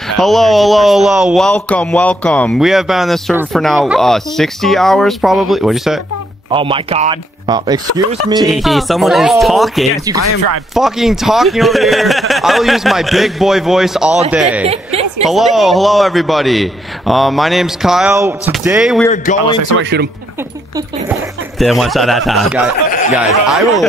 Hello, hello, hello. Welcome, welcome. We have been on this server for now uh 60 hours probably. What'd you say? Oh my god. Uh, excuse me. Gee, someone is Oh, talking. Yes, you can I am fucking talking over here. I will use my big boy voice all day. Hello, hello, everybody. Uh, my name's Kyle. Today we are going I somebody to. shoot him. Didn't one shot that time. Guys, guys, I will,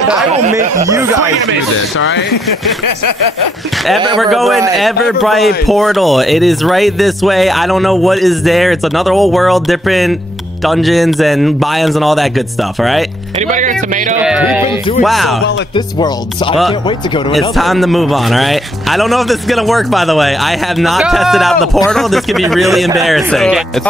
I will make you guys do this. All right. Ever, we're going Everbright, Everbright Everbright. Portal. It is right this way. I don't know what is there. It's another whole world, different dungeons and biomes and all that good stuff. All right. Anybody got a tomato? We've been doing Wow. so well at this world. So I can't wait to go to another. It's time to move on. All right. I don't know if this is gonna work. By the way, I have not tested out the portal. This could be really embarrassing. It's Oh,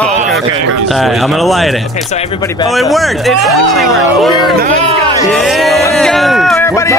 okay, okay, it's- okay. All right, I'm gonna light it. Okay, so everybody back Oh, it worked. It oh, actually worked. Yeah. Everybody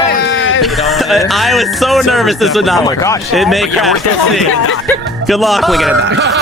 I, I was so nervous this would not Oh my work. gosh. It may Yeah, crash. Good luck. Look at it. We're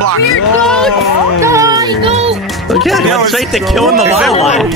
on. I thought we were on one block. Okay, going straight to killing the wildlife.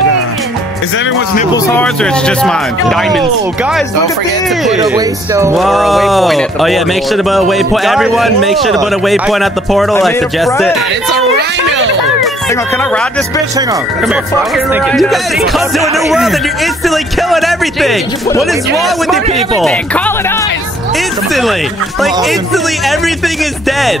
Is everyone's nipples hard or it's just mine? Diamonds. Oh, guys, look Don't at forget this. to put a waystone uh, or a Whoa! waypoint at the Oh yeah, make sure to put a waypoint. Guys, Everyone, make sure to put a waypoint I- at the portal. I I, suggest it. It's a rhino. Hang on, can I ride this bitch? Hang on. Come here. You guys come to a new world and you're instantly killing everything. What is wrong with you people? Colonize. Instantly, like instantly, everything is dead.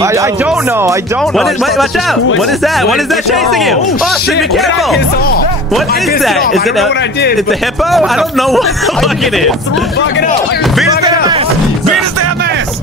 I, I don't know. I don't know. What is? Wait, watch out! What is that? What is that chasing you? Austin, oh, oh, be careful! What is that? Is I it don't know a? what I did, It's a hippo? I don't know what the fuck it is. Fuck it up. Beat us down. Beat us down this.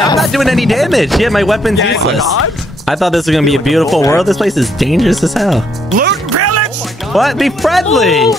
I'm not doing any damage. Yeah, my weapon's useless. I thought this was gonna be a beautiful world. This place is dangerous as hell. Loot pillage. What? Be friendly.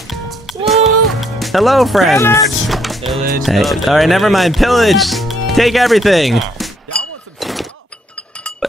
Hello, friends. Hey, all right, never mind. Pillage. Take everything.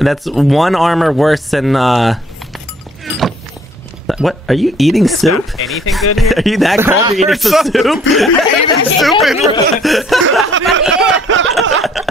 That's one armor worse than. uh What? Are you eating soup? Anything good here? Are you that cold? You're eating some soup? Eating stupid.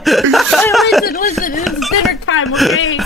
listen, listen, it's dinner time, okay?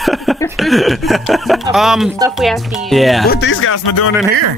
Um, Stuff we have to eat. Yeah, what these guys been doing in here?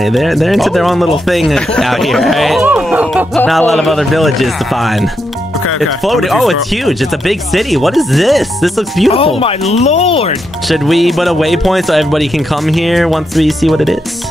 Hey, they're they're into their own little thing out here. Right? Not a lot of other villages to find. Okay, okay. It's floating. Oh, it's huge. It's a big city. What is this? This looks beautiful. Oh my lord! Should we put a waypoint so everybody can come here once we see what it is?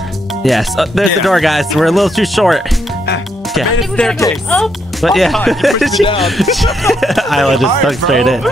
Yes. Uh, there's the door, guys. We're a little too short. I Yeah. think we gotta go up. But yeah. pushed me down. Isla just Alright, stuck straight in.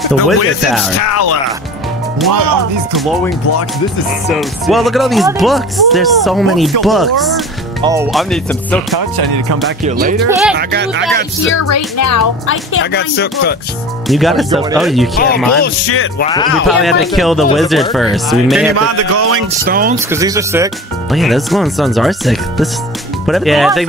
The, The Wizard Wizard's Tower. Tower. What are these glowing blocks? This is so sick. Well, look at all these Oh, books. cool. There's so many Books books. Oh, I need some silk touch. I need to come back here You later. can't I got- do I that got here right now. I can't I got find silk touch. You got you a stuff. going Oh, you Oh, can't mine. bullshit. Wow. We Wow. probably have to kill the wizard work? first. We may Can you have mind to. the glowing stones? Because these are sick. Oh yeah, those glowing stones are sick. This. Whatever. Yeah, I think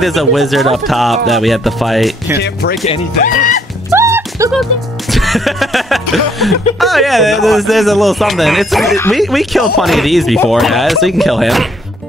there's a wizard up top that we have to fight. Can't break anything. Ah! Ah! Look at this. Oh yeah, there's, there's a little something. It's we we killed plenty of these before, guys. We can kill him.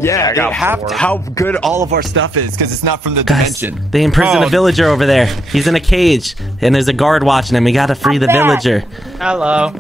Yeah, I got it have to, how good all of our stuff is because it's not from the Guys, dimension. they imprisoned Oh. a villager over there. He's in a cage, and there's a guard watching him. We gotta free the I'm back. villager. Hello.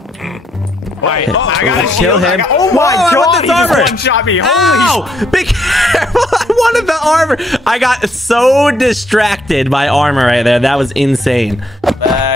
Wait, oh, I gotta oh, Kill oh, shield. I him. got- oh Whoa, my I want god! this He just armor. one shot me. Holy Ow! Be careful! I wanted the armor. I got so distracted by armor right there. That was insane. Back.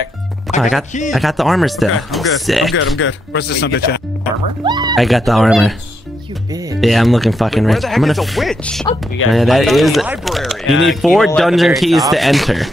Oh, I got keys. I got the armor still. I'm good. Sick. I'm good. I'm good. Where's this son bitch at? Armor. I got the armor. You bitch. Yeah, I'm looking fucking Where rich. the I'm heck gonna. is a witch? We Oh, yeah, that Found a library. You need Uh, four Keyhole at the dungeon keys top. to enter.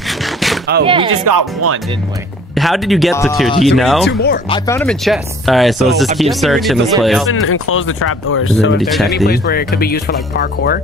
Oh, we just got one, didn't we? How did you get the two? Uh, Do you so know? Two more. I found them in chests. All right, so let's just I'm keep guessing we searching need this to place. Open and close the trap doors. So anybody if there's check any place these? where it could be used for like parkour.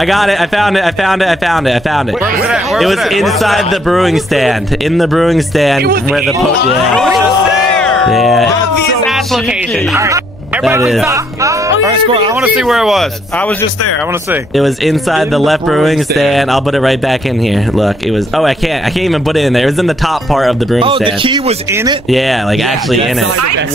I got it. I found it. I found it. I found it. I found it. Where was it at? Where It was it at? Where was it inside at? the brewing stand. In the brewing stand where the po- yeah. Yeah. Obvious ass location. All right. That Everybody is. stop. Oh, All right, squad. I want to see where it was. I was just there. I want to see. It was inside the left brewing stand. I'll put it right back in here. Look, it was. Oh, I can't. I can't even put it in there. It was in the top part of the brewing stand. Oh, the key was in it. Yeah, like actually in it. that's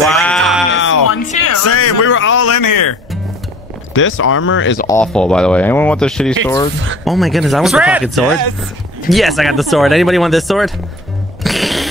Wow. one too. Same. We were all in here. This armor is awful, by the way. Anyone want this shitty sword? Oh my goodness, I want the red. fucking sword. Yes. yes, I got the sword. Anybody want this sword?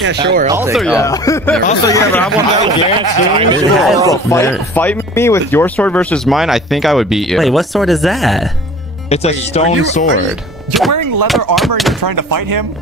Yeah, sure. I'll Also, take yeah. Also, yeah, but I want that one. Bro, fight, fight me with your sword versus mine. I think I would beat you. Wait, what sword is that? it's a stone you- are sword. you- You're wearing leather armor and you're trying to fight him?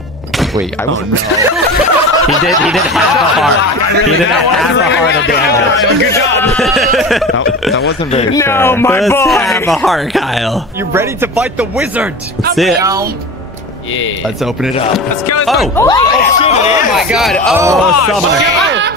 Wait, I wasn't. He did. He did half a heart. He did half a heart of damage. Good job. That, that wasn't very No, fair. my Just boy! half a heart, Kyle. You ready to fight the wizard? See it. Yeah. Let's open it up. Let's go. Oh. Oh my god. Oh, Oh, summoner.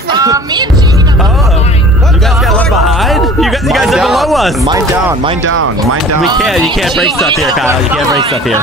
Uh, me and Jake Oh. fine. You guys got left behind? You guys, you guys are below us. Mine down. Mine down. Mine down. We can't. You can't break stuff here, Kyle. You can't break stuff here.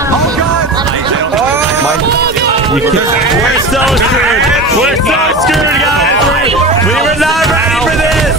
You can't. We're so screwed. We're so screwed, guys. We, we were not ready for this.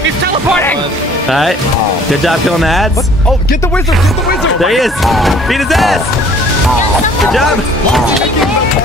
He's teleporting. All right. Good job killing the ads. Oh, get the wizard! Get the wizard! There he is. Beat his ass. Good job.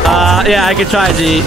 Uh, yeah, I can try, G.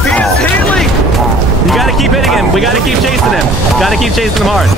He's healing. You gotta keep hitting him. We gotta keep chasing him. Gotta keep chasing him hard.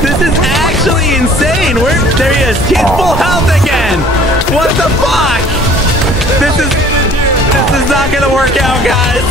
This is actually insane. Where? There he is. He's full health again. What the fuck? This is this is not gonna work out, guys.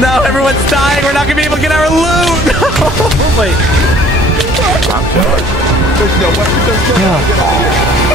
No, everyone's dying. We're not gonna be able to get our loot. Wait.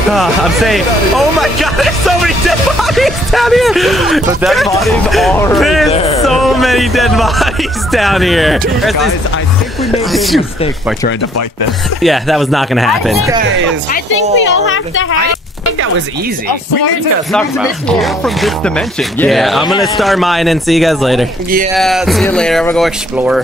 Ah, I'm saying, oh my god, there's so many dead bodies down here. The dead bodies all right There's there. so many dead bodies down here. Guys, I think we made a mistake by trying to fight this. Yeah, that was not gonna happen. Guys. I think we all have to have I think that was easy. a sword need to talk about. Gear from this dimension. Yeah, I'm gonna start mine and see you guys later. Yeah, see you later. I'm gonna go explore.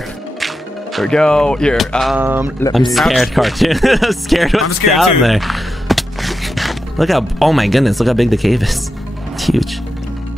Here we go. Here. Um. Let I'm me. scared, cartoon. I'm scared what's scared down too. there. Look how, oh my goodness, look how big the cave is. It's huge.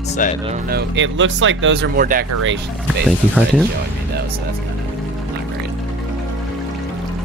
Side, I don't know. It looks like those are more decorations. Thank you, on cartoon. Showing me though, so that's kind of not great.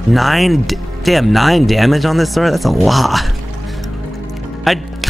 Nine, d- damn, nine damage on this sword? That's a lot.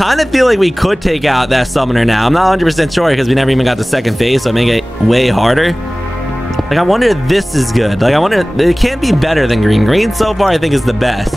I kind of feel like we could take out that summoner now. I'm not 100% sure because we never even got the second phase, so it make it way harder. Like, I wonder if this is good. Like, I wonder, it can't be better than green. Green so far, I think, is the best.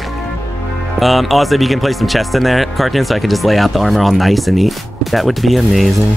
Um, also, if you can place some chests in there, cartoon, so I can just lay out the armor all nice and neat. That would be amazing.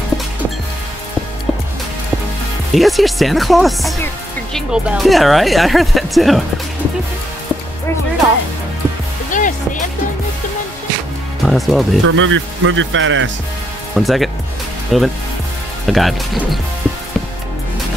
You guys hear Santa Claus? your, your jingle bells. Yeah, right? I heard that too. Where's Rudolph? Might as well be. Move your move your fat ass. One second. Moving. Oh god.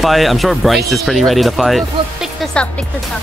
Fight. I'm sure Bryce is pretty ready to fight. Look, look, pick this up, pick this up.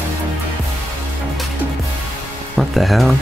What the hell?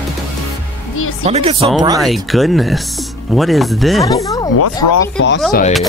Do you see? Why did it get so Oh bright? my goodness. What is this? What's raw think phosphite?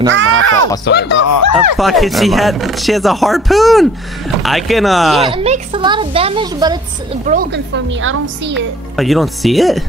No, not phosphite. Raw. Oh fuck it, she had she has a harpoon. I can Yeah, uh it makes a lot of damage, but it's broken for me. I don't see it. oh you don't see it?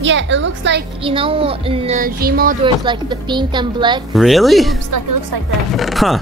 Yeah, it looks like you know in uh, G mode where it's like the pink and black. Really? Oops, like it looks like that. Huh.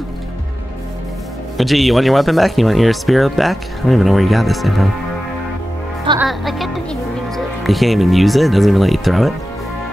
Gee, you want your weapon back? You want your spear back? I don't even know where you got this thing from. Uh, I, I can't even use it. You can't even use it? It doesn't even let you throw it?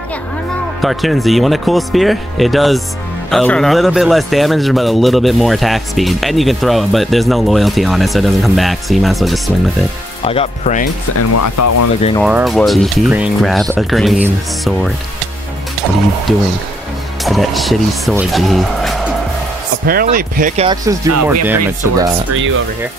Yeah, I don't know. Cartoonsy, you want a cool spear? It does a I'll try little bit less damage, but a little bit more attack speed. And you can throw it, but there's no loyalty on it, so it doesn't come back. So you might as well just swing with it. I got pranked, and I thought one of the green aura was Cheeky, green. grab a green sword. What are you doing? With that shitty sword, Jihi. Apparently, pickaxes do Uh, more we have green damage to swords that. for you over here.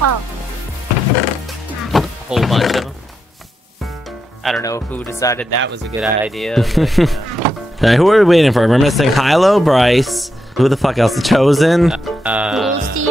Oh, A whole bunch of them. I don't know who decided that was a good idea. But, uh, Alright, who are we waiting for? We're missing Hilo, Bryce. Who the fuck else? The Chosen. uh, Lucy,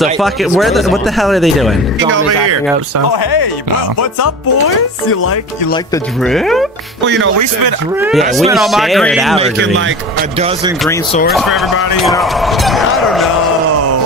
Rose, Chosen. So fuck it. Where the what the hell are they doing? Over here. Up, so. Oh hey, what, what's up, boys? You like you like the drip? Well, you know, we spent Yeah, I we spent all my green making green. like a dozen green swords for everybody. You know. I don't know.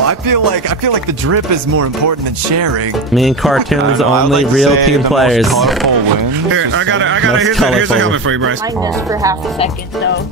I feel like I feel like the drip is more important than sharing. Me and Cartoonz I only like real team players. Here, I got it. I got Most it. Here's, a, here's a helmet for you, Bryce. Blindness for half a second, though.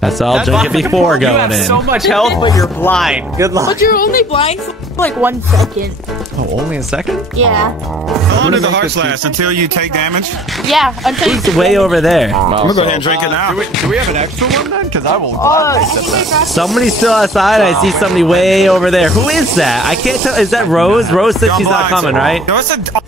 That's all. Drink it before you have in. so much health, but you're blind. Good luck. But you're only blind for like one second. Oh, only a second? Yeah. How long do the heart last until you take damage? Yeah, until you It's way over there. I'm gonna go ahead and drink it uh, now. Do we, do we have an extra one then? Because I will. Oh, gladly I accept think I that. got Somebody still outside. I see somebody way over there. Who is that? I can't tell. Is that Rose? Rose said she's not coming, right? No, it's a almost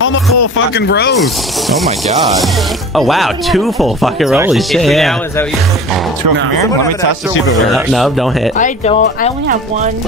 full fucking rose. Oh my god. Oh wow, two full fucking holy shit. me now, Yeah. is that what you said? Let's go from here. Let me test to see if it No, works. no, don't hit. I don't. I only have one.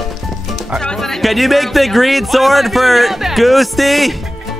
Can you make the green sword for Ghoostie?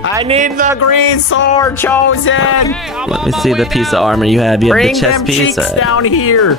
I need the green sword chosen. Let me see the piece of armor you have. You have the chest them piece. cheeks down here.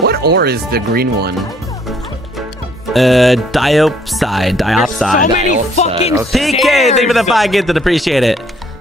What ore is the green one? Uh, diopside. Diopside. so many fucking PK, thank you for the five gifted. Appreciate it.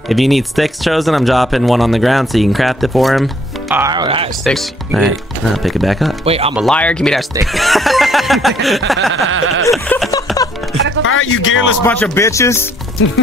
If you need sticks chosen, I'm dropping one on the ground so you can craft it for him. Alright, that sticks. All right, I'll pick it back up. Wait, I'm a liar. Give me that stick. All right, you gearless bunch of bitches.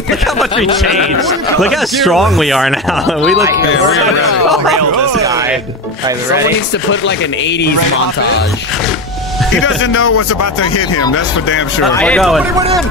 Look how much we changed. Look how strong we are now. we look. Real this guy. Alright, Someone needs to put like an 80s montage. He doesn't know what's about to hit him. That's for damn sure. We're going. We gotta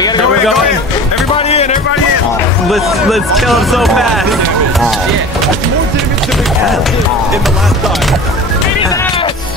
Here go. we Go go. ahead. Everybody in. Everybody in. Let's let's kill him so fast.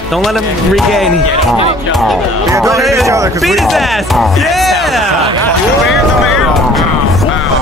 Don't let him regain. Yeah, don't hit each other. 'cause Beat his ass. Yeah. Come here, come here.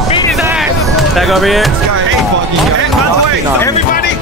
Beat his ass. Back over here. Hey, by the way, everybody,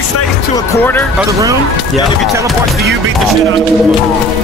everybody stay to a quarter of the room. Yeah. If he teleports to you, beat the shit out of him.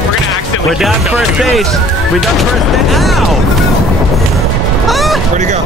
We're gonna accidentally. We're done first base. We're done first stage. Ow! Where'd he go?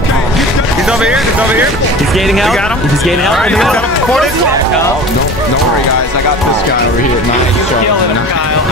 He's over here. He's over here. He's gaining health. got him? He's gaining health. All right, in he's the middle. teleported. Don't worry, guys. I got this guy over here. Nice job. Killing him, Kyle.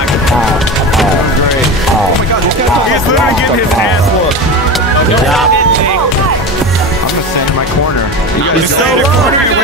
Great. Oh my god, this guy's talking He's literally getting his ass whooped. Oh, Good job. I'm gonna stand in my corner. You guys Just stay in the corner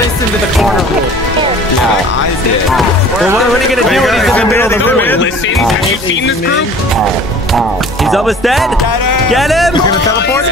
Listen to the corner rule. I did. Well, what, what are you gonna do when he's in the middle of the room? Listen, have you seen this group? He's almost dead. Get him. He's gonna teleport.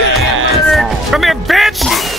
Come here, bitch.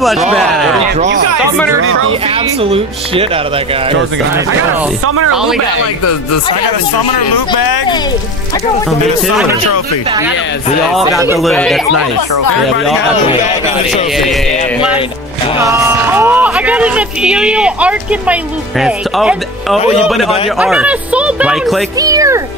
So much better. Summoner trophy. absolute shit out of that guy. I got a summoner loot bag. like the, the I got a summoner loot bag I got Oh, one. me a too. summoner trophy. Yes. We all got the loot. That's nice. Yeah, we all got the loot. Yeah. Yeah, yeah, yeah, Oh, I got an ethereal arc in my loot bag. Oh, oh, you put it on your I arc. got a soulbound Right click. spear.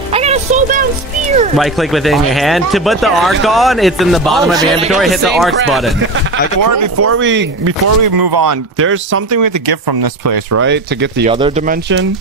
I got a soulbound spear. Right click within your hand. To put the arc on, it's in the bottom Oh, of your inventory. got Hit the the same arc button. Before, before we before we move on, there's something we have to get from this place, right? To get the other dimension.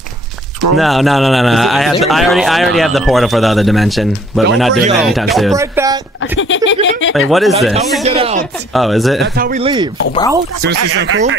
No, no, no, no, no. I have. The, I already. I already have the portal for the other dimension, but we're not doing that anytime soon. Break that. Wait, what is this? That's How we this? get out. Oh, is it? That's how we leave. You wanna see something cool?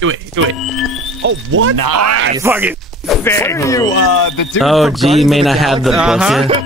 Do it, do it. Oh, what? Nice. Fucking What are you, uh, the dude Oh, from G Guardians may of the not have the Uh-huh. book.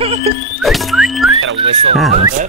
Gotta whistle Ah. a little bit.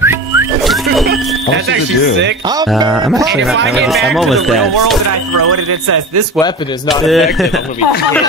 That's actually sick. I'm Uh, I'm actually If not. I I'm, get back I'm to almost the real dead. world and I throw it and it says this weapon is not effective, I'm gonna be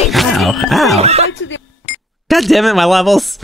pissed. Ow! Ow! Go to the God damn it, my levels.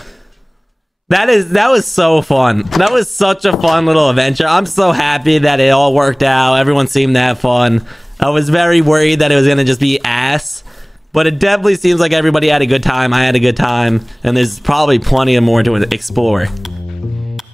That is that was so fun. That was such a fun little adventure. I'm so happy that it all worked out. Everyone seemed to have fun. I was very worried that it was gonna just be ass, but it definitely seems like everybody had a good time. I had a good time, and there's probably plenty of more to explore.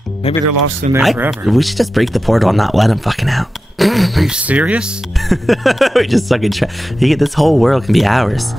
Maybe they're lost in there I- forever. we should just break the portal and not let them fucking out. Are you serious? we just fucking try. This whole world can be ours.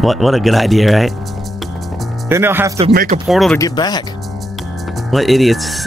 What what a good idea, right? Then they'll have to make a portal to get back. What idiots.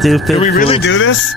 Stupid. Did we really fools. do this?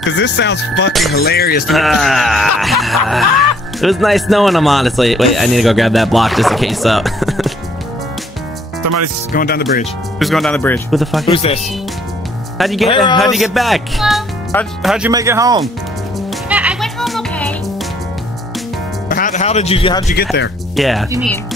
Because this sounds fucking hilarious. to me. Ah. it was nice knowing him, honestly. Wait, I need to go grab that block just in case. So, Somebody's going down the bridge. Who's going down the bridge? who the fuck? Who's this? How'd you get? Hey, How'd you get back? How'd, how'd you make it home? I went home okay. How, how did you how'd you get there? Yeah. What Do you mean?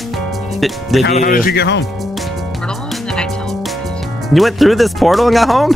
Did, did How, you? how did you get home? Portal and then I teleported. You went through this portal and got home?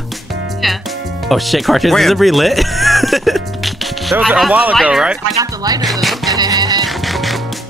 Yeah. Oh shit, cartridge When? is it relit? That was a while ago, right? I got the lighter though.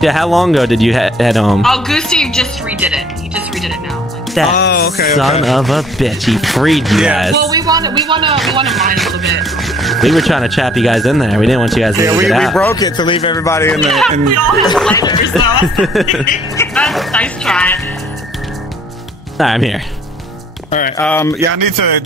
yeah. How long ago did you he- head home? oh, Goosey just redid it. He just redid it now. That Oh, okay, son okay. of a bitch. He freed you Yeah. guys. Well, we want to, we want to, we want to mine a little bit. we were trying to trap you guys in there. We didn't want you guys to Yeah, we, get we out. broke it to leave everybody in the. Yeah, In, we all have lighters, so nice try. Nah, I'm here. all right. Um. Yeah, I need to.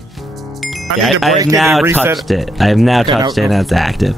I Yeah, I, I have it now touched it. I have now Okay, touched no- it and it's active.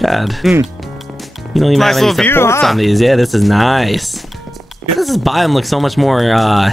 God. You don't even Nice have any little view, huh? on these. Yeah, this is nice. This is biome looks so much more uh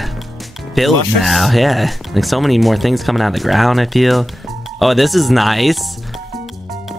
filled Luscious? now. Yeah. Like so many more things coming out of the ground, I feel. Oh, this is nice.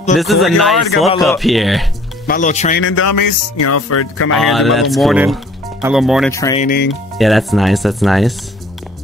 Little this is a nice look little- up here. My little training dummies. You know, for come out Aw, here and do my little morning, cool. my little morning training. Yeah, that's nice. That's nice.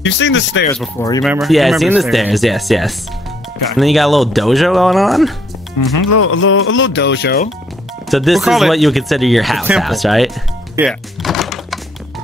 You've seen the stairs before, you remember? Yeah, You I've seen the stairs. Yes, yes. Okay. And then you got a little dojo going on. Mm-hmm. A little, a little, a little dojo. So this We'll is what you would consider your house, house, right? Yeah.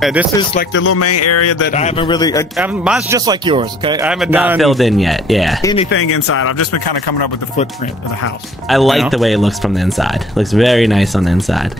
Yeah, this is like the little main area that I haven't really. I, I mine's just like yours. Okay, I haven't Not done filled in yet. Yeah. anything inside. I've just been kind of coming up with the footprint of the house. I like know? the way it looks from the inside. looks very nice on the inside.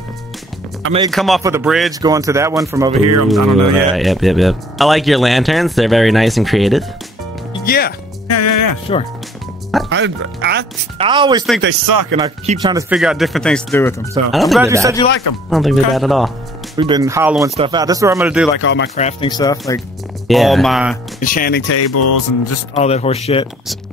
I may come off with a bridge going to that one from over here. I'm- I don't know yet. alright, Yep, yep, yep. I like your lanterns. They're very nice and creative. Yeah, yeah, yeah, yeah. Sure. I, I I always think they suck, and I keep trying to figure out different things to do with them. So I'm glad you said you like them. I don't think they're bad at all. We've been hollowing stuff out. This is where I'm going to do like all my crafting stuff, like Yeah. all my enchanting tables and just all that horse shit.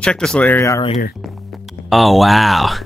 Check this little area out right here. Oh wow.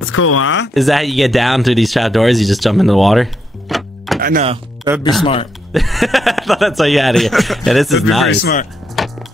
It's cool, huh? Is that how you get down through these trap doors? You just jump into the water? Uh, I know. That'd be smart. I thought that's how you had get. Yeah, this is That'd be pretty nice. Smart.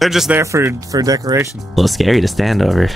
They're just there for for decoration. A little scary to stand over.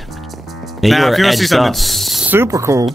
Yeah, now, if you want to see something up. super cool,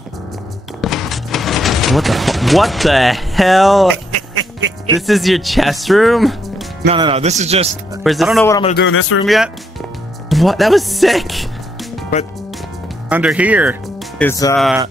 What the what the hell? this is your chest room? no, no, no. This is just. Where's I don't know what I'm going to do in this room yet, What? That was sick. but under here is uh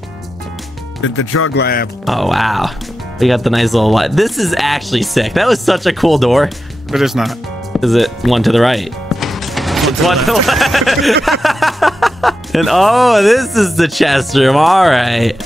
the, the drug lab. Oh wow. We got the nice little light. This is actually sick. That was such a cool door. But it's not. Is it one to the right? It's one to the left. and oh, this is the chest room. All right.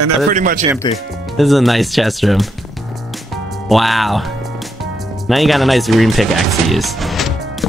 And they're pretty much empty. This is a nice chest room. Wow. Now you got a nice rune pickaxe to use.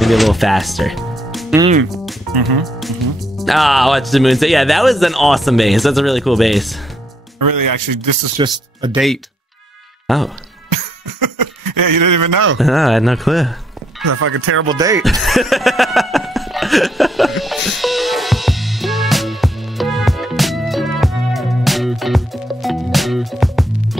Maybe a little faster. Mm. Mm-hmm. Ah, watch the moon. So yeah, that was an awesome base. That's a really cool base. Really, actually, this is just a date. Oh. yeah, you didn't even know. Oh, I had no clue. That's like a terrible date.